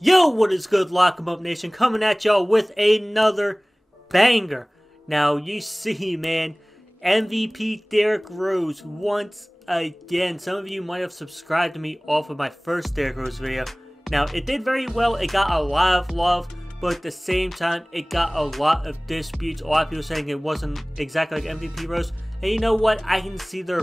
Yo, what is good, Lock 'em Up Nation? Coming at y'all with another banger. Now, you see, man, MVP Derrick Rose once again. Some of you might have subscribed to me off of my first Derrick Rose video. Now, it did very well. It got a lot of love, but at the same time, it got a lot of disputes. A lot of people saying it wasn't exactly like MVP Rose. And you know what? I can see their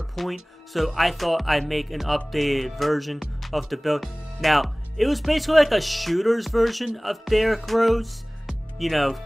point, so I thought I'd make an updated version of the build. Now, it was basically like a shooter's version of Derrick Rose. You know,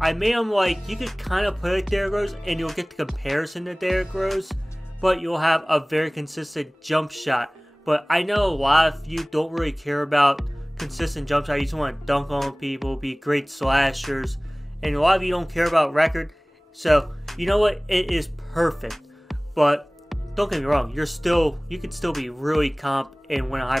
I made him like, you could kind of play like Derrick Rose and you'll get the comparison to Derrick Rose, but you'll have a very consistent jump shot. But I know a lot of you don't really care about consistent jump shot. You just want to dunk on people, be great slashers, and a lot of you don't care about record. So, you know what? It is perfect. But don't get me wrong, you're still you can still be really comp and win a high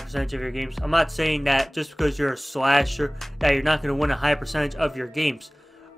percentage of your games. I'm not saying that just because you're a slasher that you're not going to win a high percentage of your games.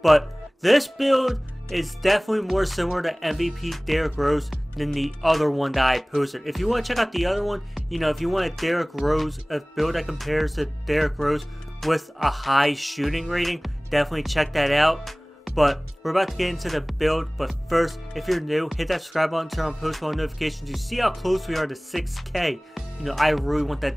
But this build is definitely more similar to MVP Derrick Rose than the other one that I posted. If you want to check out the other one, you know, if you want a Derrick Rose, a build that compares to Derrick Rose with a high shooting rating, definitely check that out. But we're about to get into the build. But first, if you're new, hit that subscribe button, turn on post notifications. You see how close we are to 6K. You know, I really want that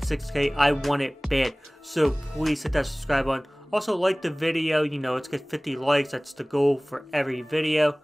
6K. I want it bad. So please hit that subscribe button. Also, like the video. You know, let's get 50 likes. That's the goal for every video.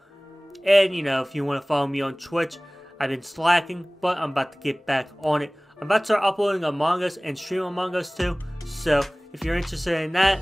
And, you know, if you want to follow me on Twitch, I've been slacking, but I'm about to get back on it. I'm about to start uploading Among Us and stream Among Us too. So, if you're interested in that,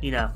you know,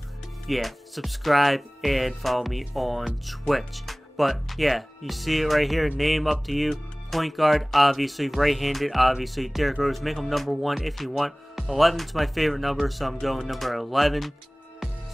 yeah, subscribe and follow me on Twitch. But yeah, you see it right here. Name up to you. Point guard, obviously. Right-handed, obviously. Derrick Rose, make him number one if you want. 11 is my favorite number, so I'm going number 11.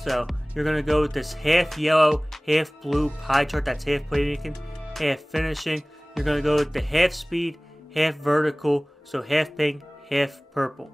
So you're going to go with this half yellow, half blue pie chart. That's half playmaking, half finishing. You're going to go with the half speed, half vertical. So half pink, half purple.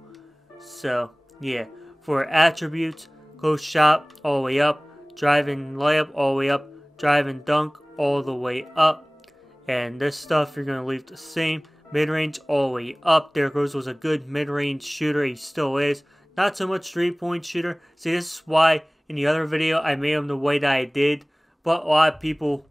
So yeah, for attributes, Close shot all the way up. Driving layup all the way up. Driving dunk all the way up. And this stuff you're going to leave the same. Mid-range all the way up. Derrick Rose was a good mid-range shooter. He still is. Not so much three-point shooter. See, this is why in the other video I made him the way that I did. But a lot of people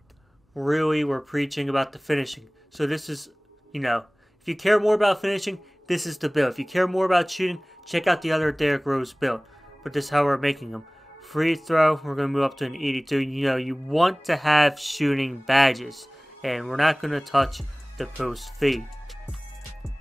really were preaching about the finishing. So this is, you know, if you care more about finishing, this is the build. If you care more about shooting, check out the other Derrick Rose build but this is how we're making them. Free throw, we're going to move up to an 82. You know, you want to have shooting badges, and we're not going to touch the post feed.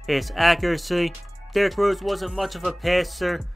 His accuracy, Derrick Rose wasn't much of a passer,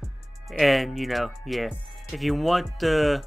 and, you know, yeah, if you want to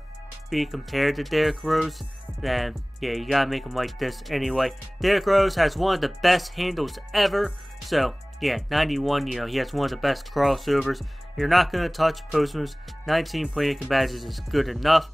be compared to Derrick Rose, then, yeah, you got to make him like this anyway. Derrick Rose has one of the best handles ever, so, yeah, 91, you know, he has one of the best crossovers. You're not going to touch post moves. 19 playmaking badges is good enough.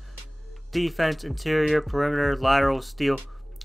Defense, interior, perimeter, lateral, steal,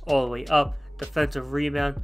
all the way up. Defensive rebound,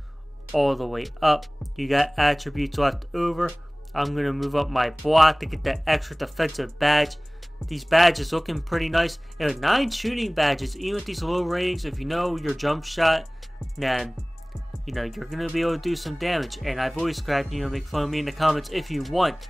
all the way up. You got attributes left over. I'm going to move up my block to get that extra defensive badge. These badges looking pretty nice. And 9 shooting badges, even with these low ratings, if you know your jump shot, then, you know, you're going to be able to do some damage. And I've always cracked, you know, make fun of me in the comments if you want.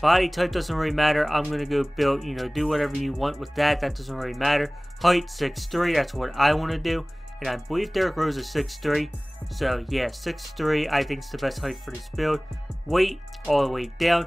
Body type doesn't really matter. I'm going to go build, you know, do whatever you want with that. That doesn't really matter. Height, 6'3". That's what I want to do. And I believe Derrick Rose is 6'3". So, yeah, 6'3", I think is the best height for this build. Weight, all the way down.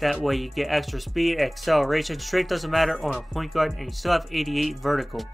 That way you get extra speed, acceleration. Strength doesn't matter on a point guard. And you still have 88 vertical.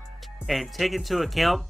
And take into account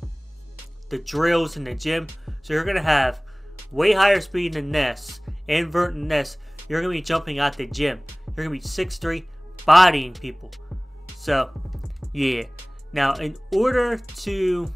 the drills in the gym. So you're going to have way higher speed than Ness and Vert and Ness you're going to be jumping out the gym. You're going to be 6'3", bodying people. So, yeah. Now, in order to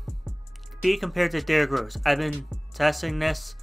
be compared to Derrick Rose, I've been testing this.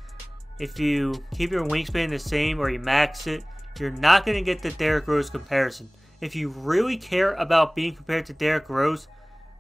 If you keep your wingspan the same or you max it, you're not going to get the Derrick Rose comparison. If you really care about being compared to Derrick Rose,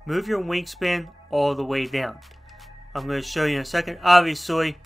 move your wingspan all the way down. I'm going to show you in a second. Obviously,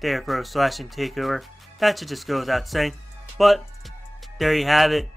Derrick Rose slashing takeover. That should just go without saying. But there you have it.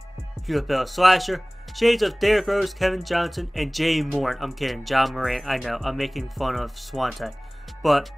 Bill Slasher. Shades of Derrick Rose, Kevin Johnson, and Jay Moore. I'm kidding. Ja Morant. I know. I'm making fun of Swante. But,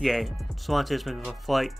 yeah. Swante's making a flight.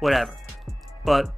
Whatever. But,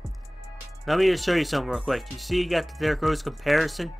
Let me just show you something real quick. You see you got the Derrick Rose comparison?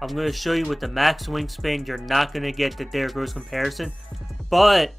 I'm going to show you with the max wingspan, you're not going to get the Derrick Rose comparison. But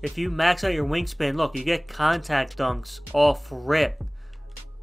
if you max out your wingspan, look, you get contact dunks off rip.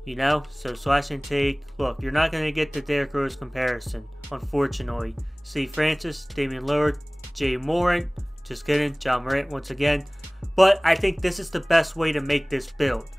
You know? So slash and take. Look, you're not going to get the Derrick Rose comparison, unfortunately. Steve Francis, Damian Lillard, Jay Morant. Just kidding. Ja Morant once again. But I think this is the best way to make this build.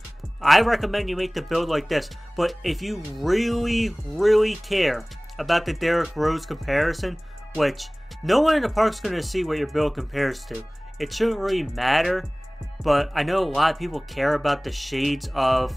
I recommend you make the build like this. But if you really, really care about the Derrick Rose comparison, which no one in the park's going to see what your build compares to. It shouldn't really matter, but I know a lot of people care about the shades of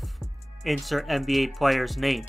insert NBA player's name.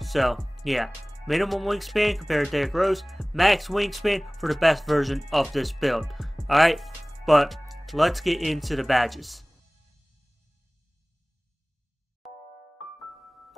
So, yeah. Minimum wingspan compared to Derrick Rose. Max wingspan for the best version of this build. Alright, but let's get into the badges.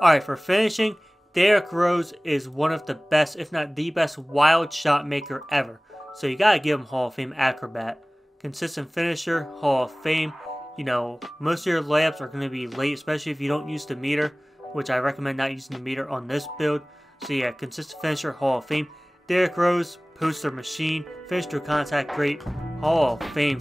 Alright, for finishing, Derrick Rose is one of the best, if not the best, wild shot maker ever. So you gotta give him Hall of Fame acrobat. Consistent finisher, Hall of Fame. You know, most of your layups are going to be late, especially if you don't use the meter, which I recommend not using the meter on this build. So yeah, consistent finisher, Hall of Fame. Derrick Rose, poster machine, finish through contact great, Hall of Fame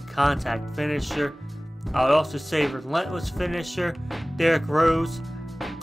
contact finisher. I would also say relentless finisher, Derrick Rose,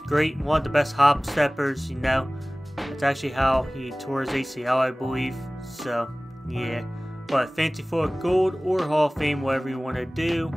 great, one of the best hop steppers, you know. That's actually how he tore his ACL, I believe. So, yeah. But Fancy Footwork Gold or Hall of Fame, whatever you want to do.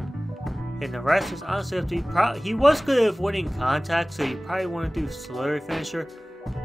And the rest is honestly up to you. Pro he was good at winning contact, so you probably want to do slithery finisher.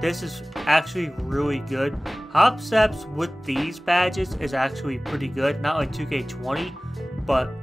This is actually really good. Hop steps with these badges is actually pretty good. Not like 2K20, but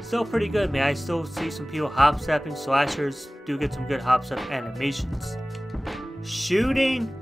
still pretty good, man. I still see some people hop stepping. Slashers do get some good hop step animations. Shooting,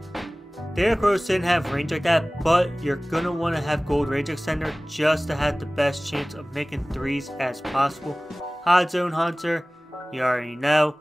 Derrick Rose didn't have range like that, but you're going to want to have gold range extender just to have the best chance of making threes as possible. Hot zone hunter, you already know.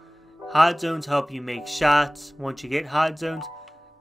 Hot zones help you make shots once you get hot zones.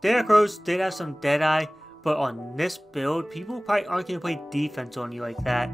Rose did have some dead eye, but on this build, people probably aren't going to play defense on you like that.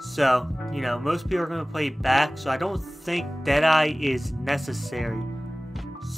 So, you know, most people are going to play back, so I don't think Deadeye is necessary.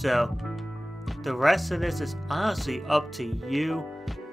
So, the rest of this is honestly up to you.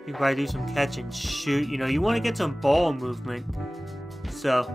You probably do some catch and shoot. You know, you want to get some ball movement. So,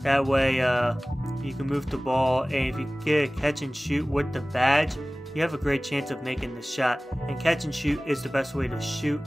that way uh, you can move the ball. And if you get a catch and shoot with the badge, you have a great chance of making the shot. And catch and shoot is the best way to shoot.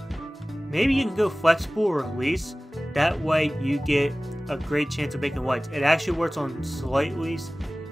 Maybe you can go flexible or release. That way you get a great chance of making whites. It actually works on slightly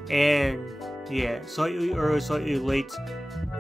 and yeah, slightly early, slightly late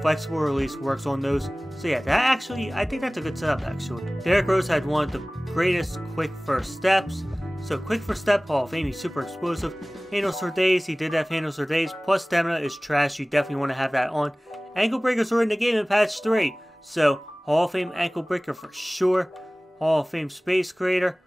Flexible release works on those. So yeah, that actually, I think that's a good setup actually. Derrick Rose had one of the greatest quick first steps. So quick first step, Hall of Fame, he's super explosive. Handles for days, he did have handles for days. Plus stamina is trash, you definitely want to have that on. Ankle breakers were in the game in patch 3. So Hall of Fame ankle breaker for sure. Hall of Fame space creator.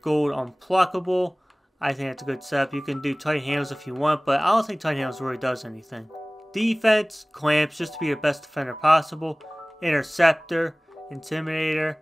Gold unpluckable. I think that's a good setup. You can do tight handles if you want, but I don't think tight handles really does anything. Defense, clamps, just to be the best defender possible. Interceptor, intimidator,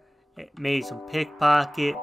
maybe some pickpocket.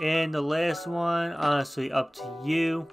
And the last one, honestly, up to you.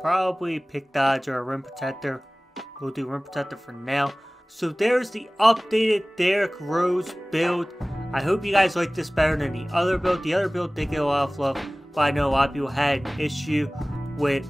Probably pick Dodge or rim protector. We'll do rim protector for now. So there's the updated Derrick Rose build. I hope you guys like this better than the other build. The other build did get a lot of love, but I know a lot of people had an issue with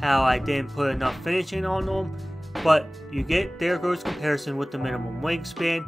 how I didn't put enough finishing on them. But you get Derrick Rose comparison with the minimum wingspan.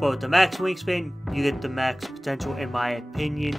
But with the max wingspan, you get the max potential in my opinion.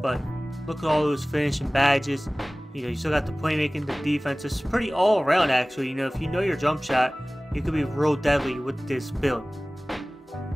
But look at all those finishing badges. You know, you still got the playmaking, the defense. It's pretty all around actually. You know, if you know your jump shot, you could be real deadly with this build.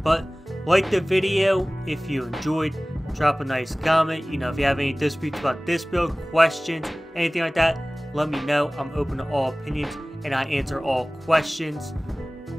But like the video if you enjoyed. Drop a nice comment. You know, if you have any disputes about this build, questions, anything like that, let me know. I'm open to all opinions and I answer all questions.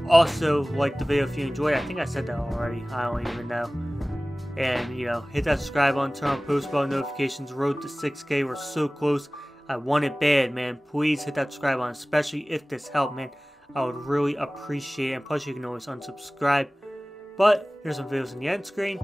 Also, like the video if you enjoyed. I think I said that already. I don't even know. And, you know, hit that subscribe button, turn on post bell notifications. Road to 6K. We're so close. I want it bad, man. Please hit that subscribe button, especially if this helped, man. I would really appreciate it. And plus, you can always unsubscribe. But, here's some videos in the end screen.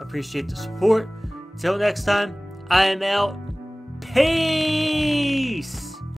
Appreciate the support. Until next time, I am out. Peace!